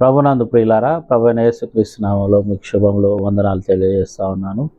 ప్రభునందు ప్రియులారా ప్రభు యేసుక్రీస్తునామంలో మీకు శుభంలో వందనాలు తెలియజేస్తా ఉన్నాను.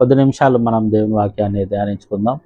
కొద్ది నిమిషాలు మనం దేవుని వాక్యాన్ని ధ్యానించుకుందాం.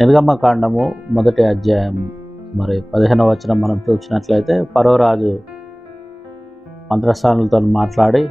నిర్గమ్మ కాండము మొదటి అధ్యాయం మరి పదిహేనవ వచనం మనం చూసినట్లయితే పరోరాజు మంత్రస్థానులతో మాట్లాడి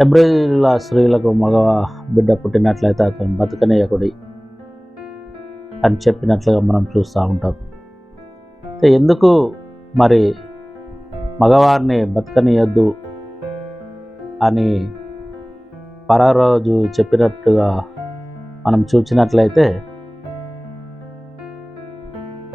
ఎబ్రిల స్త్రీలకు మగ బిడ్డ పుట్టినట్లయితే అతను బతకనీయకుడి అని చెప్పినట్లుగా మనం చూస్తూ ఉంటాం. అయితే ఎందుకు మరి మగవారిని బతకనియద్దు అని పరారోజు చెప్పినట్టుగా మనం చూసినట్లయితే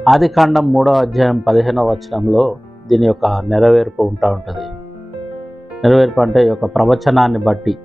ఆదికాండం మూడో అధ్యాయం పదిహేనవ వచనంలో దీని యొక్క నెరవేర్పు ఉంటా ఉంటుంది. నెరవేర్పు అంటే యొక్క ప్రవచనాన్ని బట్టి.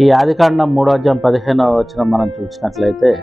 ఈ ఆదికాండం మూడో అధ్యాయం పదిహేనవ వచనం మనం చూసినట్లయితే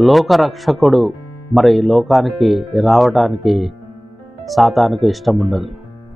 లోకరక్షకుడు మరి ఈ లోకానికి రావటానికి సాతానికి ఇష్టం ఉండదు.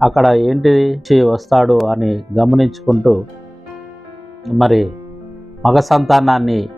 అక్కడ ఏంటి వస్తాడు అని గమనించుకుంటూ మరి మగ సంతానాన్ని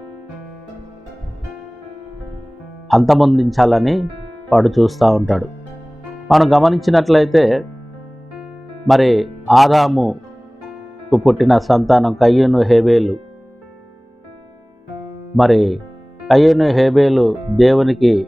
అంతమొందించాలని వాడు చూస్తూ ఉంటాడు. మనం గమనించినట్లయితే మరి ఆదాముకు పుట్టిన సంతానం కయ్యను హేబేలు. మరి కయ్యను హేబేలు దేవునికి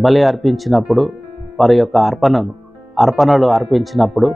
బలి అర్పించినప్పుడు వారి యొక్క అర్పణను అర్పణలు అర్పించినప్పుడు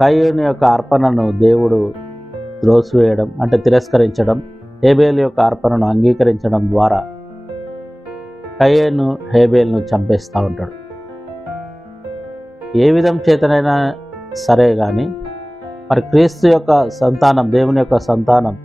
కయ్యూని యొక్క అర్పణను దేవుడు త్రోసివేయడం అంటే తిరస్కరించడం హేబేలు యొక్క అర్పణను అంగీకరించడం ద్వారా కయ్యేను హేబేల్ను చంపేస్తూ ఉంటాడు. ఏ విధం చేతనైనా సరే కానీ మరి క్రీస్తు యొక్క సంతానం దేవుని యొక్క సంతానం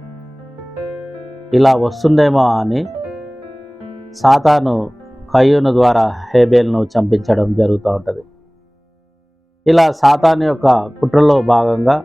ఇలా వస్తుందేమో అని సాతాను కయ్యూను ద్వారా హేబేల్ను చంపించడం జరుగుతూ ఉంటుంది. ఇలా సాతాను యొక్క కుట్రలో భాగంగా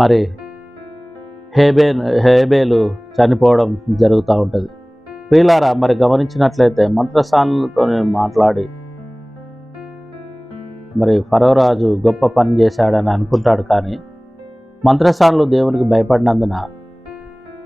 మరి హేబేన్ హేబేలు చనిపోవడం జరుగుతూ ఉంటుంది. ప్రియులారా మరి గమనించినట్లయితే మంత్రస్థానులతో మాట్లాడి మరి ఫరోరాజు గొప్ప పని చేశాడని అనుకుంటాడు కానీ మంత్రస్థానులు దేవునికి భయపడినందున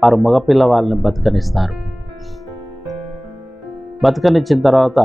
వారు మగపిల్ల వాళ్ళని బతకనిస్తారు. బతకనిచ్చిన తర్వాత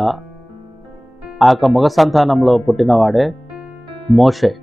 ఆ యొక్క మగ సంతానంలో పుట్టినవాడే మోషే.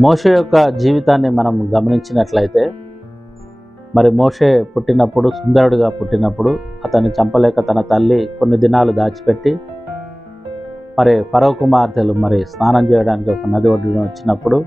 మోషే యొక్క జీవితాన్ని మనం గమనించినట్లయితే మరి మోషే పుట్టినప్పుడు సుందరుడిగా పుట్టినప్పుడు అతన్ని చంపలేక తన తల్లి కొన్ని దినాలు దాచిపెట్టి మరి ఫరో కుమార్తెలు మరి స్నానం చేయడానికి ఒక నది ఒడ్డున వచ్చినప్పుడు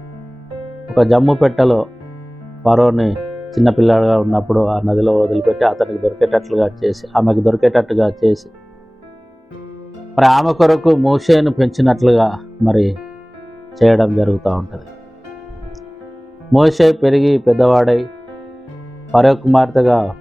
ఒక జమ్ము పెట్టెలో ఫరోని చిన్నపిల్లాడుగా ఉన్నప్పుడు ఆ నదిలో వదిలిపెట్టి అతనికి దొరికేటట్లుగా చేసి ఆమెకు దొరికేటట్టుగా చేసి మరి ఆమె కొరకు మోషేను పెంచినట్లుగా మరి చేయడం జరుగుతూ ఉంటుంది. మోషే పెరిగి పెద్దవాడై పరో కుమార్తెగా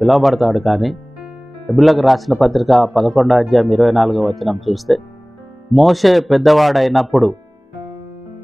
పిలువబడతాడు కానీ ఎబులకు రాసిన పత్రిక పదకొండో అధ్యాయం ఇరవై నాలుగో వచనం చూస్తే మోషే పెద్దవాడైనప్పుడు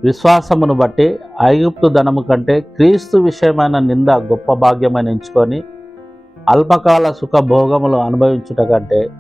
విశ్వాసమును బట్టి ఐగుప్తు ధనము కంటే క్రీస్తు విషయమైన నింద గొప్ప భాగ్యమని ఎంచుకొని అల్పకాల సుఖభోగములు అనుభవించుట కంటే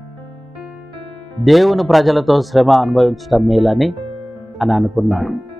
దేవుని ప్రజలతో శ్రమ అనుభవించటం మేలని అని అనుకున్నాడు.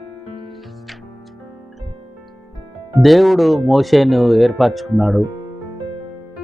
దేవుడు మోషేను ఏర్పరచుకున్నాడు.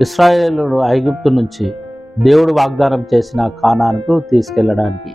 ఇస్రాయేలుడు ఐగుప్తు నుంచి దేవుడు వాగ్దానం చేసిన కానానికి తీసుకెళ్ళడానికి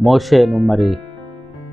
మోషేను మరి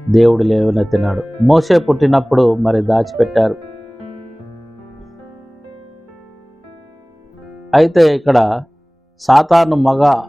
దేవుడు లేవనెత్తినాడు. మోసే పుట్టినప్పుడు మరి దాచిపెట్టారు. అయితే ఇక్కడ సాతాను మగ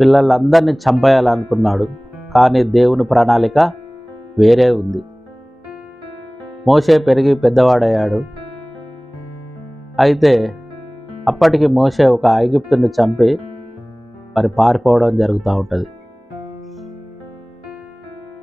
పిల్లలందరినీ చంపేయాలనుకున్నాడు. కానీ దేవుని ప్రణాళిక వేరే ఉంది. మోసే పెరిగి పెద్దవాడయ్యాడు. అయితే అప్పటికి మోసే ఒక ఐగుప్తుని చంపి మరి పారిపోవడం జరుగుతూ ఉంటుంది.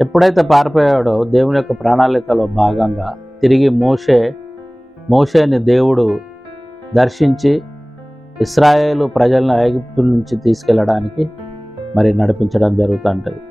ఎప్పుడైతే పారిపోయాడో దేవుని యొక్క ప్రణాళికలో భాగంగా తిరిగి మోషే మోషేని దేవుడు దర్శించి ఇస్రాయేలు ప్రజలను ఐగుప్తు నుంచి తీసుకెళ్ళడానికి మరి నడిపించడం జరుగుతుంటుంది.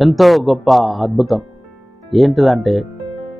ఎంతో గొప్ప అద్భుతం. ఏంటిదంటే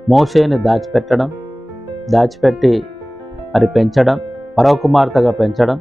మోషేని దాచిపెట్టడం దాచిపెట్టి మరి పెంచడం పరవ కుమార్తెగా పెంచడం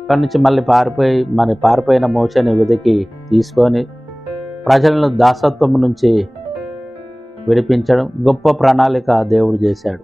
అక్కడి నుంచి మళ్ళీ పారిపోయి మరి పారిపోయిన మోషని వెతికి తీసుకొని ప్రజలను దాసత్వం నుంచి విడిపించడం గొప్ప ప్రణాళిక దేవుడు చేశాడు.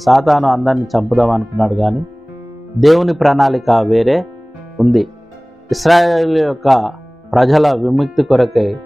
సాతాను అందరిని చంపుదాం అనుకున్నాడు కానీ దేవుని ప్రణాళిక వేరే ఉంది. ఇస్రాయేల్ యొక్క ప్రజల విముక్తి కొరకై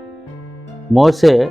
మోసే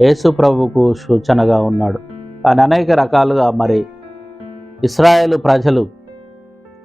యేసు ప్రభుకు సూచనగా ఉన్నాడు. కానీ అనేక రకాలుగా మరి ఇస్రాయేల్ ప్రజలు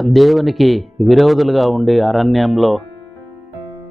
దేవునికి విరోధులుగా ఉండి అరణ్యంలో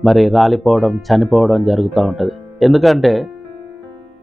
మరి రాలిపోవడం చనిపోవడం జరుగుతూ ఉంటుంది. ఎందుకంటే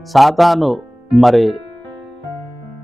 సాతాను మరి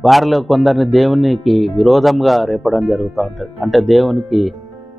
వారిలో కొందరిని దేవునికి విరోధంగా రేపడం జరుగుతూ ఉంటుంది. అంటే దేవునికి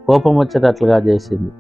కోపం వచ్చేటట్లుగా చేసింది.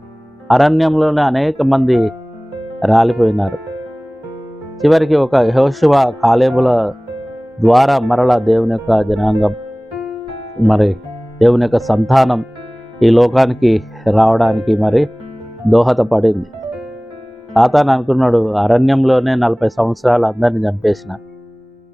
అరణ్యంలోనే అనేక మంది రాలిపోయినారు. చివరికి ఒక యహోశివ కాలేబుల ద్వారా మరలా దేవుని యొక్క జనాంగం మరి దేవుని యొక్క సంతానం ఈ లోకానికి రావడానికి మరి దోహదపడింది సాతాన్ అనుకున్నాడు అరణ్యంలోనే నలభై సంవత్సరాలు అందరిని చంపేసిన.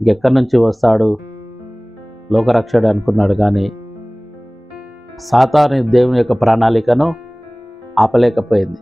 ఇంకెక్కడి నుంచి వస్తాడు లోకరక్షడు అనుకున్నాడు కానీ సాతాని దేవుని యొక్క ప్రణాళికను ఆపలేకపోయింది.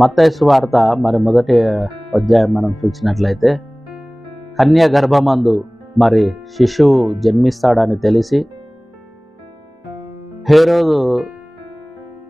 మత్తైసు వార్త మరి మొదటి అధ్యాయం మనం చూసినట్లయితే కన్య గర్భమందు మరి శిశువు జన్మిస్తాడని తెలిసి హేరోదు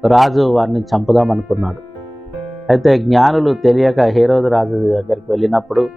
రాజు వారిని చంపుదాం అనుకున్నాడు. అయితే జ్ఞానులు తెలియక హేరోదు రాజు దగ్గరికి వెళ్ళినప్పుడు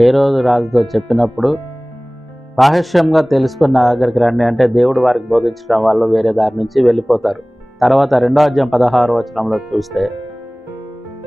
హేరోదు రాజుతో చెప్పినప్పుడు రహస్యంగా తెలుసుకున్న దగ్గరికి రండి అంటే దేవుడు వారికి బోధించడం వల్ల వేరే దారి నుంచి వెళ్ళిపోతారు. తర్వాత రెండో అధ్యాయం పదహారు వచనంలో చూస్తే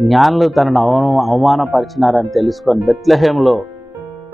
జ్ఞానులు తనను అవమాన అవమానపరిచినారని తెలుసుకొని బెత్లహేంలో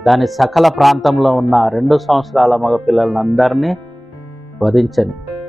దాని సకల ప్రాంతంలో ఉన్న రెండు సంవత్సరాల మగ పిల్లలందరినీ వధించను.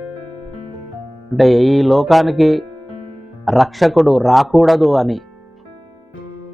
అంటే ఈ లోకానికి రక్షకుడు రాకూడదు అని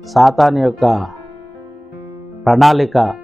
సాతాన్ యొక్క ప్రణాళిక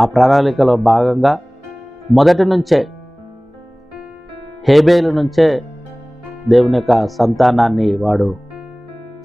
ఆ ప్రణాళికలో భాగంగా మొదటి నుంచే హేబేలు నుంచే దేవుని యొక్క సంతానాన్ని వాడు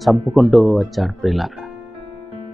చంపుకుంటూ వచ్చాడు ప్రియులారా.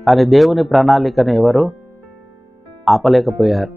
కానీ దేవుని ప్రణాళికను ఎవరు ఆపలేకపోయారు.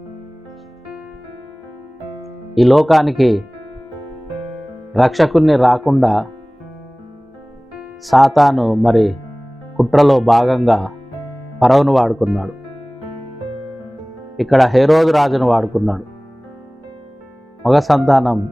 ఈ లోకానికి రక్షకుణ్ణి రాకుండా సాతాను మరి కుట్రలో భాగంగా పరవను వాడుకున్నాడు. ఇక్కడ హేరోదు రాజును వాడుకున్నాడు. మగ సంతానం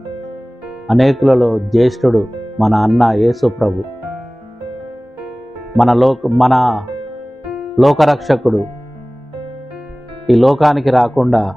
అనేకులలో జ్యేష్ఠుడు మన అన్న యేసు ప్రభు. మన లోక మన లోకరక్షకుడు ఈ లోకానికి రాకుండా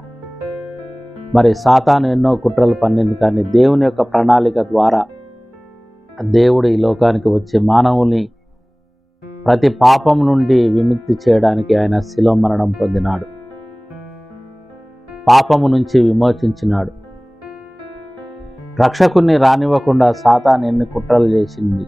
మరి సాతాను ఎన్నో కుట్రలు పన్నింది కానీ దేవుని యొక్క ప్రణాళిక ద్వారా దేవుడు ఈ లోకానికి వచ్చి మానవుని ప్రతి పాపం నుండి విముక్తి చేయడానికి ఆయన శిలో మరణం పొందినాడు. పాపము నుంచి విమోచించినాడు. రక్షకుని రానివ్వకుండా సాతాన్ ఎన్ని కుట్రలు చేసింది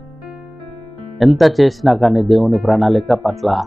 ఎంత చేసినా కానీ దేవుని ప్రణాళిక పట్ల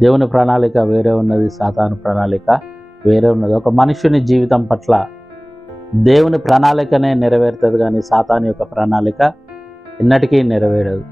దేవుని ప్రణాళిక వేరే ఉన్నది సాతాను ప్రణాళిక. వేరే ఉన్నది. ఒక మనుషుని జీవితం పట్ల దేవుని ప్రణాళికనే నెరవేరుతుంది కానీ సాతాని యొక్క ప్రణాళిక ఎన్నటికీ నెరవేరదు.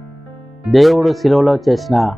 దేవుడు శిలువలో చేసిన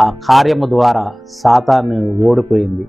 ఆ కార్యము ద్వారా సాతాను ఓడిపోయింది.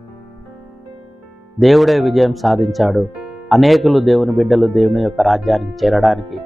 దేవుడే విజయం సాధించాడు. అనేకులు దేవుని బిడ్డలు దేవుని యొక్క రాజ్యానికి చేరడానికి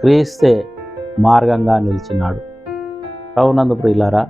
క్రీస్తే మార్గంగా నిలిచినాడు. అవునందు ప్రియులారా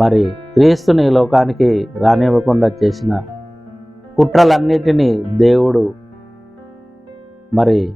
మరి క్రీస్తుని ఈ లోకానికి రానివ్వకుండా చేసిన కుట్రలన్నిటినీ దేవుడు మరి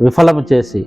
విఫలము చేసి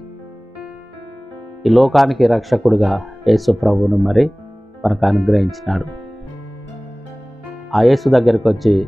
ఈ లోకానికి రక్షకుడుగా యేసు ప్రభువును మరి మనకు అనుగ్రహించినాడు. ఆ యేసు దగ్గరికి వచ్చి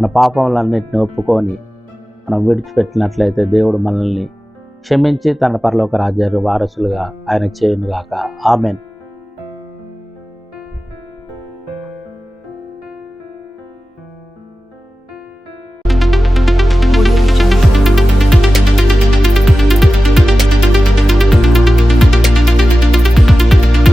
మన పాపములన్నింటిని ఒప్పుకొని మనం విడిచిపెట్టినట్లయితే దేవుడు మనల్ని క్షమించి తన పరలోక రాజ్యాలు వారసులుగా ఆయన చేయునుగాక. ఆమెన్.